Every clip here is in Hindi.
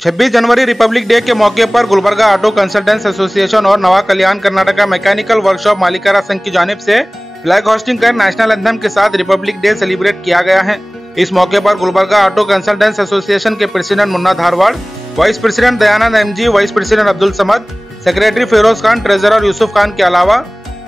26 जनवरी रिपब्लिक डे के मौके पर गुलबर्गा ऑटो कंसल्टेंट्स एसोसिएशन और नवा कल्याण कर्नाटका मैकेनिकल वर्कशॉप मालिकारा संघ की जानब से फ्लैग होस्टिंग कर नेशनल एंथम के साथ रिपब्लिक डे सेलिब्रेट किया गया है। इस मौके पर गुलबर्गा ऑटो कंसल्टेंट्स एसोसिएशन के president Munna Dharwad, vice president Dayanand MG, vice president Abdul Samad, secretary Firoz Khan, treasurer Yusuf Khan के अलावा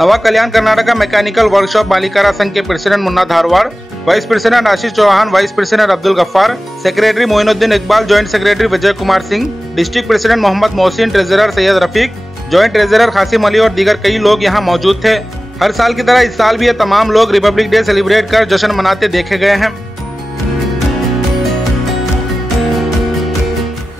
नवा कल्याण कर्नाटका मैकेनिकल वर्कशॉप मालिकारा संघ के president Munna Dharwad vice president Ashish Chauhan vice president Abdul Gaffar secretary Moinuddin Iqbal joint secretary Vijay Kumar Singh district president Mohammed Mohsin treasurer Syed Rafiq joint treasurer Khasim Ali और दीगर कई लोग यहाँ मौजूद थे। हर साल की तरह इस साल भी ये तमाम लोग रिपब्लिक डे सेलिब्रेट कर जश्न मनाते देखे गए हैं।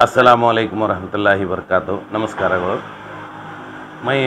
अस्सलाम वालेकुम वरहमतुल्लाहि वरकातुहू नमस्कारಗಳು मैं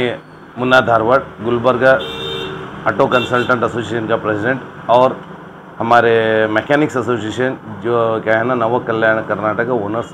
Munna Dharwad Gulbarga auto consultant association का प्रेसिडेंट और हमारे मैकेनिक्स एसोसिएशन जो क्या है ना, नव कल्याण कर्नाटक ओनर्स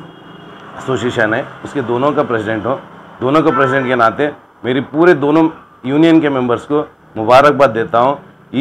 एसोसिएशन है, उसके दोनों का प्रेसिडेंट हूँ। दोनों के प्रेसिडेंट के नाते मेरी पूरे दोनों यूनियन के मेंबर्स को मुबारकबाद देता हूँ।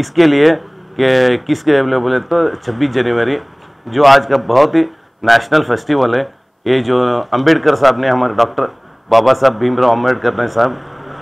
इसके लिए कि किसके अवेलेबल है तो 26 जनवरी, जो आज का बहुत ही नेशनल फेस्टिवल है। ये जो अंबेडकर साहब ने हमारे डॉक्टर बाबा साहब भीमराव अंबेडकर ने साहब,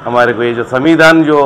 हमारे को ये जो संविधान जो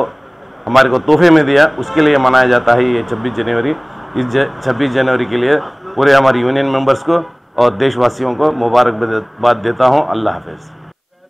हमारे को तोहफे में दिया, उसके लिए मनाया जाता है ये 26 जनवरी। इस छब्बीस जनवरी के लिए पूरे हमारे यूनियन मेंबर्स को और देशवासियों को मुबारकबाद देता हूँ। अल्लाह हाफिज़।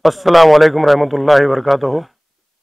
अस्सलाम वालेकुम रहमतुल्लाहि वरकatuh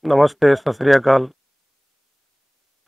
नमस्ते, सत श्री अकाल।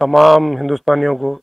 तमाम हिंदुस्तानियों को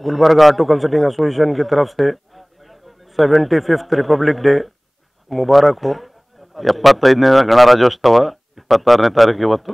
गुलबर्गा ऑटो कंसल्टिंग एसोसिएशन की तरफ़ से ಸೆವೆಂಟಿ ಫಿಫ್ತ್ ರಿಪಬ್ಲಿಕ್ ಡೇ ಮುಬಾರಕ್ ಹೋ ಎಪ್ಪತ್ತೈದನೇ ಗಣರಾಜ್ಯೋತ್ಸವ ಇಪ್ಪತ್ತಾರನೇ ತಾರೀಕು ಇವತ್ತು.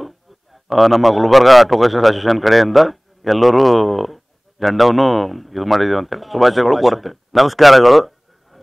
ನಮ್ಮ ಗುಲ್ಬರ್ಗ ಆಟೋಕೇಶನ್ ಅಸೋಸಿಯೇಷನ್ ಕಡೆಯಿಂದ ಎಲ್ಲರೂ ಜಂಡವನ್ನು ಇದು ಮಾಡಿದ್ದೀವಿ ಅಂತೇಳಿ ಶುಭಾಶಯಗಳು ಕೋರ್ತೇವೆ ನಮಸ್ಕಾರಗಳು.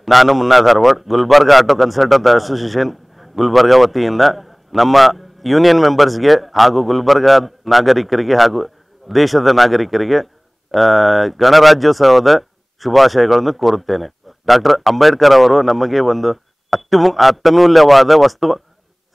ನಾನು Munna Dharwad Gulbarga auto consultant association Gulbarga ವತಿಯಿಂದ ನಮ್ಮ ಯೂನಿಯನ್ ಮೆಂಬರ್ಸ್ಗೆ ಹಾಗೂ ಗುಲ್ಬರ್ಗ ನಾಗರಿಕರಿಗೆ ಹಾಗೂ ದೇಶದ ನಾಗರಿಕರಿಗೆ ಗಣರಾಜ್ಯೋತ್ಸವದ ಶುಭಾಶಯಗಳನ್ನು ಕೋರುತ್ತೇನೆ. ಡಾಕ್ಟರ್ ಅಂಬೇಡ್ಕರ್ ಅವರು ನಮಗೆ ಒಂದು ಅತ್ಯುಮು ಅತ್ಯಮೂಲ್ಯವಾದ ವಸ್ತು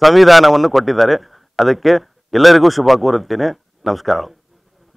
ಸಂವಿಧಾನವನ್ನು ಕೊಟ್ಟಿದ್ದಾರೆ ಅದಕ್ಕೆ ಎಲ್ಲರಿಗೂ ಶುಭ ಕೋರುತ್ತೇನೆ ನಮಸ್ಕಾರಗಳು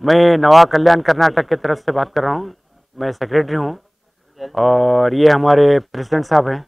मैं नवा कल्याण कर्नाटक की तरफ से बात कर रहा हूँ मैं सेक्रेटरी हूँ और ये हमारे प्रेसिडेंट साहब हैं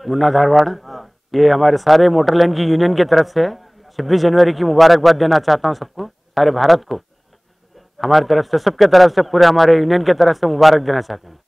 मुन्ना धारवाड़ ये हमारे सारे मोटर लाइन की यूनियन की तरफ से 26 जनवरी की मुबारकबाद देना चाहता हूँ सबको सारे भारत को हमारी तरफ से सबके तरफ से पूरे हमारे यूनियन की तरफ से मुबारक देना चाहते हैं